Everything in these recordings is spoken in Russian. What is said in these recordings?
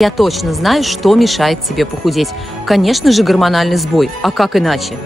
Я точно знаю, что мешает тебе похудеть. Конечно же, гормональный сбой. А как иначе?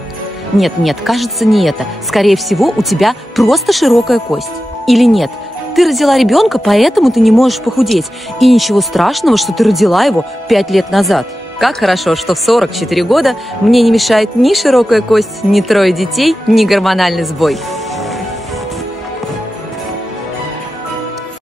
Нет, нет, кажется, не это. Скорее всего, у тебя просто широкая кость. Или нет, ты родила ребенка, поэтому ты не можешь похудеть. И ничего страшного, что ты родила его пять лет назад. Как хорошо, что в 44 года мне не мешает ни широкая кость, ни трое детей, ни гормональный сбой.